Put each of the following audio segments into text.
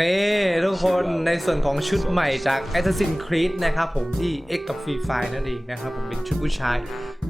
นี่ทุกคนในส่วนของชุดใหม่จาก Assassin's Creed นะครับผมที่ X กับ Free Fire นั่นเองนะครับผมเป็นชุดผู้ชาย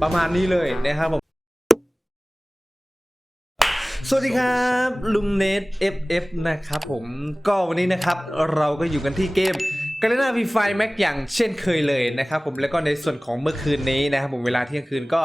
ประมาณนี้เลยนะครับผม สวัสดีครับลุงเนท FF นะครับผมก็วันนี้นะครับเราก็อยู่กันที่เกม กาเลนาวีไฟแม็กอย่างเช่นเคยเลยนะครับผมแล้วก็ในส่วนของเมื่อคืนนี้นะครับผมเวลาเที่ยงคืนก็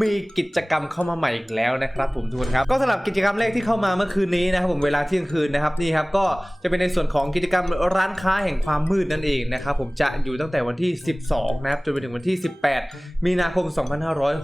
มีกิจกรรมเข้ามาใหม่อีกแล้วนะครับผมทุกคนครับก็สำหรับกิจกรรมแรกที่เข้ามาเมื่อคืนนี้นะครับผมเวลาเที่ยงคืนนะครับนี่ครับก็จะเป็นในส่วนของกิจกรรมร้านค้าแห่งความมืดนั่นเองนะครับผมจะอยู่ตั้งแต่วันที่ 12 นะครับจนไปถึงวันที่ 18 มีนาคม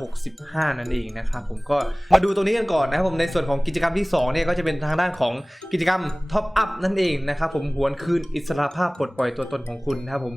2565 นั่นเองนะครับผมก็มาดูตรงนี้กันก่อนนะครับผมในส่วนของกิจกรรมที่2เนี่ยก็จะเป็นทางด้านของกิจกรรมท็อปอัพนั่นเองนะครับผมหวนคืนอิสรภาพปลดปล่อยตัวตนของคุณนะครับผม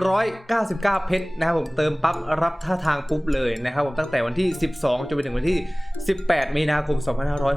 499 เพชรนะครับผมเติมปั๊บรับท่าทางปุ๊บเลยนะครับผมตั้งแต่วันที่ 12จนไปถึงวันที่ 18 มีนาคม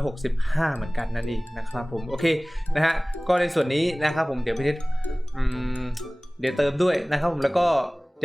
2565 เหมือนกันนั่นเองนะครับผมโอเคนะฮะก็ในส่วนนี้นะครับผมเดี๋ยวพี่เทศอืมเดี๋ยวเติมด้วยนะครับผมแล้วก็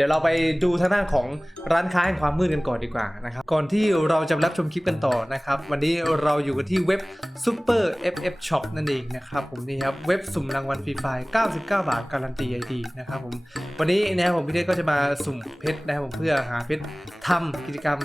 ดี๋ยวเราไปดูทางด้านของร้านค้าแห่งความมืดกันก่อนดีกว่านะครับ ก่อนที่เราจะรับชมคลิปกันต่อนะครับ วันนี้เราอยู่กันที่เว็บ Super FF Shop นั่นเองนะครับผมนี่ครับเว็บสุ่มรางวัลฟรีไฟล์99 บาทการันตีไอดีนะครับผมวันนี้นะครับผมพี่เทศก็จะมาสุ่มเพชรนะครับผมเพื่อหาเพชรทำกิจกรรม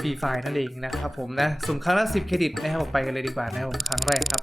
ฟรีไฟล์นั่นเองนะครับผมนะสุ่มครั้งละ10 เครดิตนะครับผมไปกันเลยดีกว่านะครับผมครั้งแรกครับ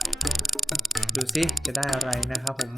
ดูซิจะได้อะไรนะครับผม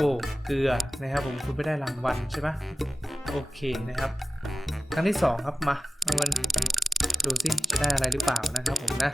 โอ้เกลือนะครับผมคุณไม่ได้รางวัลใช่ไหมโอเคนะครับ ครั้งที่สองครับมารางวัลดูซิจะได้อะไรหรือเปล่านะครับผมนะ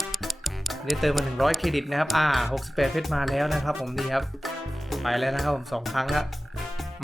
นี่เติมมา 100 เครดิตนะครับ อ่า 68 เพชรมาแล้วนะครับ ผมนี่ครับ ไปแล้วนะครับผมสองครั้งครับ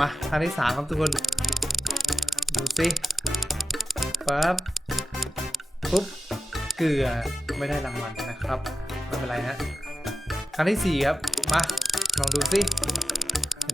มาครั้งที่สามครับทุกคน ดูซิปั๊บปุ๊บ เกลือไม่ได้รางวัลนะครับ ไม่เป็นไรนะครั้งที่สี่ครับ มา ลองดูซิ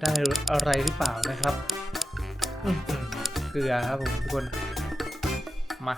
ได้อะไรหรือเปล่านะครับเกลือครับผมทุกคน มา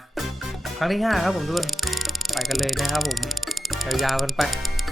ครั้งที่5ครับผมทุกคน ไปกันเลยนะครับผม ยาวๆกันไป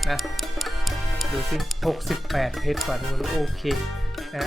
นะ ดูสิ68 เพชรกว่าทุกคนโอเคนะ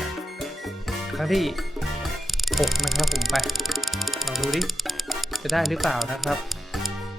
ครั้งที่ 6 นะครับผมไปลองดูดิ จะได้หรือเปล่านะครับ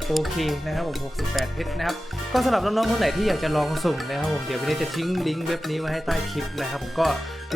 โอเคนะครับผม68เพชรนะครับ ก็สำหรับน้องๆคนไหนที่อยากจะลองสุ่มนะครับผม เดี๋ยววันนี้จะทิ้งลิงก์เว็บนี้ไว้ให้ใต้คลิปนะครับผมก็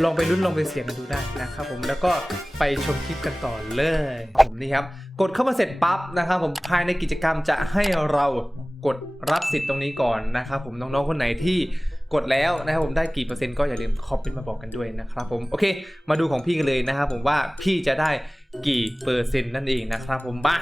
ลองไปลุ้นลองไปเสี่ยงกันดูได้นะครับผมแล้วก็ไปชมคลิปกันต่อเลยผมนี่ครับ กดเข้ามาเสร็จปั๊บนะครับผมภายในกิจกรรมจะให้เรากดรับสิทธิ์ตรงนี้ก่อนนะครับผมน้องๆคนไหนที่กดแล้วนะครับผมได้กี่เปอร์เซ็นต์ก็อย่าลืมคอมเมนต์มาบอกกันด้วยนะครับผมโอเค มาดูของพี่กันเลยนะครับผมว่าพี่จะได้กี่เปอร์เซ็นต์นั่นเองนะครับผมบ้า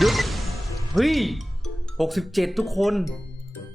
หยุดเฮ้ย67 ทุกคน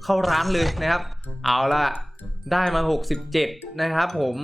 เข้าร้านเลยนะครับ เอาละได้มา 67 นะครับผม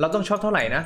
เราต้องช็อปเท่าไหร่นะ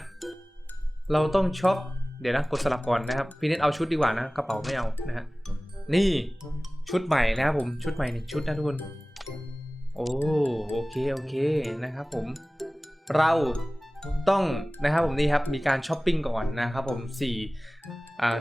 เราต้องช็อปเดี๋ยวนะกดสลับก่อนนะครับพี่เน็ตเอาชุดดีกว่านะกระเป๋าไม่เอานะฮะนี่ชุดใหม่นะครับผมชุดใหม่หนึ่งชุดนะทุกคนโอ้โอเคโอเคนะครับผมเรา ต้องนะครับผมนี่ครับมีการช้อปปิ้งก่อนนะครับผม4อ่า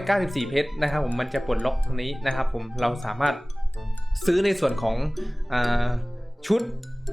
494 เพชรนะครับผมมันจะปลดล็อกตรงนี้นะครับผมเราสามารถซื้อในส่วนของอ่าชุด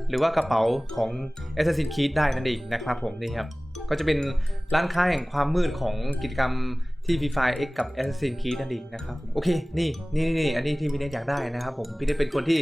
หรือว่ากระเป๋าของ Assassin's Creed ได้นั่นเองนะครับผมนี่ครับก็จะเป็นร้านค้าแห่งความมืดของกิจกรรมที่ Free Fire X กับ Assassin's Creed นั่นเองนะครับโอเคนี่นี่นี่อันนี้ที่พี่เนทอยากได้นะครับผมพี่เนทเป็นคนที่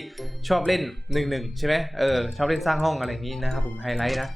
ชอบเล่น1-1ใช่ไหมเออชอบเล่นสร้างห้องอะไรอย่างนี้นะครับผมไฮไลท์นะ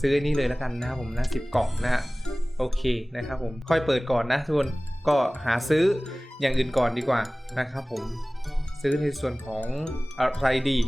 ซื้ออันนี้เลยแล้วกันนะครับผมนะสิบกล่องนะฮะโอเคนะครับผมค่อยเปิดก่อนนะทุกคนก็หาซื้ออย่างอื่นก่อนดีกว่านะครับผมซื้อในส่วนของอะไรดี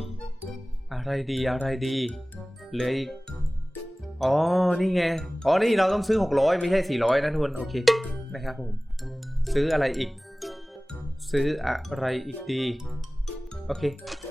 อะไรดีอะไรดีเลยอ๋อ นี่ไง อ๋อ นี่เราต้องซื้อ 600 ไม่ใช่ 400 นะทุกคนโอเค นะครับผม ซื้ออะไรอีก ซื้ออะไรอีกดี โอเค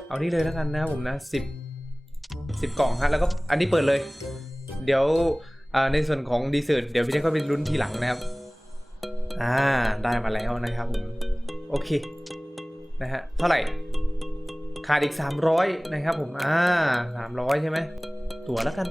เอานี่เลยแล้วกันนะครับผมนะ 10 10 กล่องฮะ แล้วก็อันนี้เปิดเลย เดี๋ยวในส่วนของดีเซอร์เดี๋ยวพี่เจ๊ก็ไปลุ้นทีหลังนะครับ อ่าได้มาแล้วนะครับผมโอเคนะฮะเท่าไหร่ขาดอีก 300 นะครับผม อ่า 300 ใช่ไหม ตั๋วแล้วกัน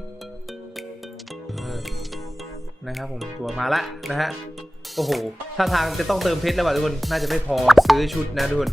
นะครับผม ตั๋วมาละนะฮะ โอ้โห ถ้าทางจะต้องเติมเพชรแล้วว่ะทุกคน น่าจะไม่พอซื้อชุดนะทุกคน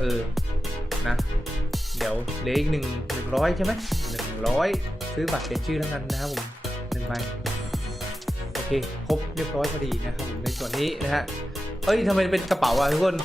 เออ นะ เดี๋ยวเหลืออีกหนึ่งหนึ่งร้อยใช่ไหมหนึ่งร้อย ซื้อบัตรเปลี่ยนชื่อแล้วกันนะครับผมหนึ่งใบโอเคครบเรียบร้อยพอดีนะครับผมในส่วนนี้นะฮะเอ้ยทำไมเป็นกระเป๋าอะทุกคน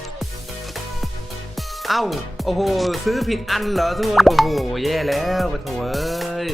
เอ้าโอ้โหซื้อผิดอันเหรอทุกคนโอ้โหแย่แล้วปะโถเอ้ย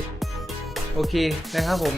โอเคนะครับผม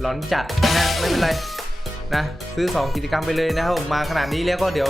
หลอนจัดนะฮะไม่เป็นไรนะซื้อ 2 กิจกรรมไปเลยนะครับผมมาขนาดนี้แล้วก็เดี๋ยว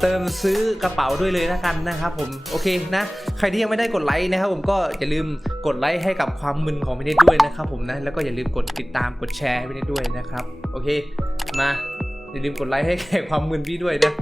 เติมซื้อกระเป๋าด้วยเลยนะกันนะครับผมโอเคนะ ใครที่ยังไม่ได้กดไลค์นะครับผมก็อย่าลืมกดไลค์ให้กับความมึนของพี่เนทด้วยนะครับผมนะแล้วก็อย่าลืมกดติดตามกดแชร์ให้พี่เนทด้วยนะครับโอเคมาอย่าลืมกดไลค์ให้แก่ความมึนพี่ด้วยนะ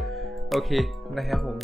โอเคนะครับผม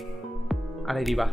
อะไรดีวะ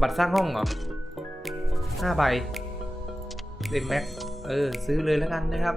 บัตรสร้างห้องเหรอห้าใบเด็กแม็กเออซื้อเลยแล้วกันนะครับ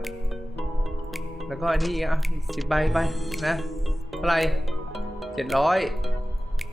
แล้วก็อันนี้อีกอะสิบใบไปนะเท่าไร เจ็ดร้อย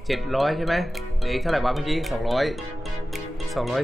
เจ็ดร้อยใช่ไหมเหลืออีกเท่าไหร่วะเมื่อกี้สองร้อยสองร้อย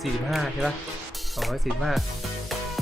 สี่สิบห้าใช่ปะสองร้อยสี่สิบห้า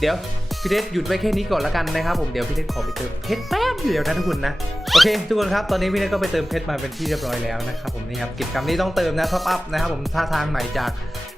เดี๋ยวพี่เดชหยุดไว้แค่นี้ก่อนละกันนะครับผมเดี๋ยวพี่เดชขอไปเติมเพชรแป๊บเดียวนะทุกคนนะโอเคทุกคนครับตอนนี้พี่เดชก็ไปเติมเพชรมาเป็นที่เรียบร้อยแล้วนะครับผมนี่ครับกิจกรรมนี้ต้องเติมนะท็อปอัพนะครับผมท่าทางใหม่จาก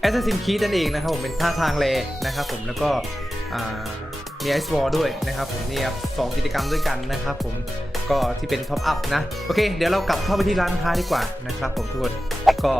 Assassin's Creed นั่นเองนะครับผมเป็นท่าทางแลนะครับผมแล้วก็มีไอซ์วอลด้วยนะครับผมนี่ครับสองกิจกรรมด้วยกันนะครับผม ก็ที่เป็นท็อปอัพนะ โอเค เดี๋ยวเรากลับเข้าไปที่ร้านค้าดีกว่านะครับผมทุกคนก็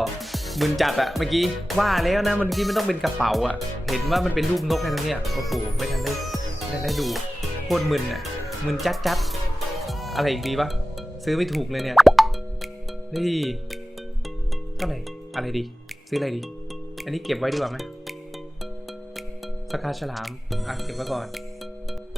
มึนจัดอะเมื่อกี้ว่าแล้วนะเมื่อกี้ไมันต้องเป็นกระเป๋าอะเห็นว่ามันเป็นรูปนกในตรงเนี้ยโอ้โหไม่ทันได้ได้ได้ดูโคตรมึนอะมึนจัดจัดอะไรอีกดีปะซื้อไม่ถูกเลยเนี่ยนี่เท่าไหร่อะไรดี ซื้ออะไรดี อันนี้เก็บไว้ดีกว่าไหมสกาฉลามอะเก็บไว้ก่อน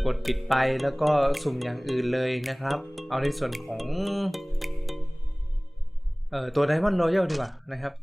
กดปิดไปแล้วก็สุ่มอย่างอื่นเลยนะครับ เอาในส่วนของเอ่อตัว Diamond Royal ดีกว่านะครับ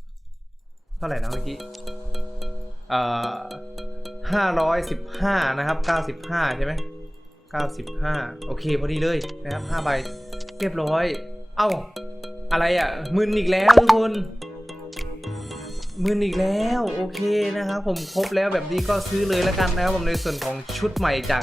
เท่าไหร่นะเมื่อกี้เอ่อห้าร้อยสิบห้านะครับเก้าสิบห้าใช่ไหมเก้าสิบห้าโอเคพอดีเลยนะครับห้าใบเรียบร้อย เอ้า อะไรอะมึนอีกแล้วทุกคนมืนอีกแล้วโอเคนะครับผมครบแล้วแบบนี้ก็ซื้อเลยแล้วกันนะครับผมในส่วนของชุดใหม่จาก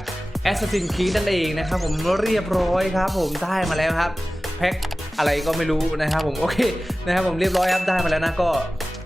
Assassin's Creed นั่นเองนะครับผมเรียบร้อยครับ ผมได้มาแล้วครับแพ็คอะไรก็ไม่รู้นะครับผมโอเคนะครับผมเรียบร้อยครับได้มาแล้วนะก็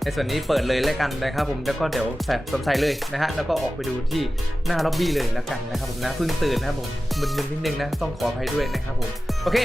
ในส่วนนี้เปิดเลยแล้วกันนะครับผมแล้วก็เดี๋ยวใส่สวมใส่เลยนะฮะแล้วก็ออกไปดูที่หน้าล็อบบี้เลยแล้วกันนะครับผมนะเพิ่งตื่นนะครับผมมึนๆนิดนึงนะต้องขออภัยด้วยนะครับผมโอเค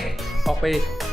ออกไป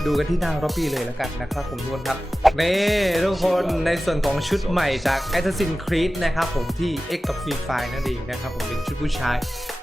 ดูกันที่หน้าล็อบบี้เลยแล้วกันนะครับผมทุกคนครับนี่ทุกคนในส่วนของชุดใหม่จาก Assassin's Creed นะครับผมที่ X กับ Free Fire นั่นเองนะครับผมเป็นชุดผู้ชาย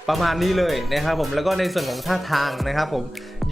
ประมาณนี้เลยนะครับผมแล้วก็ในส่วนของท่าทางนะครับผม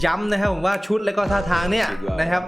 ย้ำนะครับผมว่าชุดแล้วก็ท่าทางเนี่ยนะครับ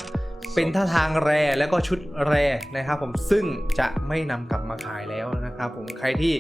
เป็นท่าทางแรแล้วก็ชุดแรนะครับผมซึ่งจะไม่นำกลับมาขายแล้วนะครับผมใครที่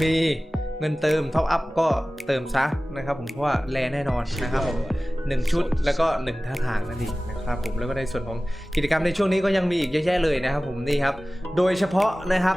มีเงินเติมท็อปอัพก็เติมซะนะครับผมเพราะว่าแรแน่นอนนะครับผมหนึ่งชุดแล้วก็หนึ่งท่าทางนั่นเองนะครับผมแล้วก็ในส่วนของกิจกรรมในช่วงนี้ก็ยังมีอีกเยอะแยะเลยนะครับผมนี่ครับโดยเฉพาะนะครับ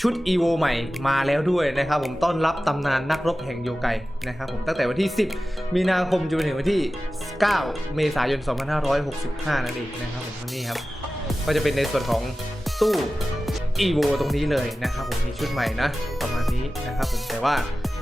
ชุด EVO ใหม่มาแล้วด้วยนะครับผมต้อนรับตำนานนักรบแห่งโยไกนะครับผมตั้งแต่วันที่ 10 มีนาคมจนถึงวันที่ 9 เมษายน 2565 นั่นเองนะครับผมนนี้ครับ ก็จะเป็นในส่วนของตู้ EVO ตรงนี้เลยนะครับผมมีชุดใหม่นะประมาณนี้นะครับผมแต่ว่า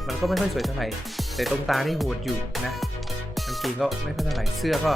มันก็ไม่ค่อยสวยเท่าไหร่แต่ตรงตานี่โหดอยู่นะกางเกงก็ไม่ค่อยเท่าไหร่เสื้อก็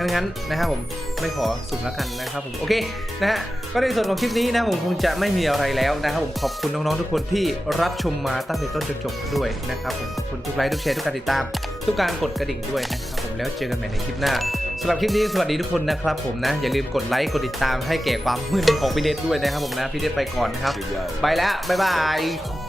งั้นงั้นๆนะครับผมไม่ขอสุ่มแล้วกันนะครับผมโอเคนะฮะก็ในส่วนของคลิปนี้นะผมคงจะไม่มีอะไรแล้วนะครับผมขอบคุณน้องๆทุกคนที่รับชมมาตั้งแต่ต้นจนจบด้วยนะครับผมขอบคุณทุกไลค์ทุกแชร์ทุกการติดตาม ทุกการกดกระดิ่งด้วยนะครับผมแล้วเจอกันใหม่ในคลิปหน้าสำหรับคลิปนี้สวัสดีทุกคนนะครับผมนะอย่าลืมกดไลค์กดติดตามให้แก่ความมืดของพี่เดชด้วยนะครับผมนะพี่เดชไปก่อนนะครับไปแล้วบ๊ายบาย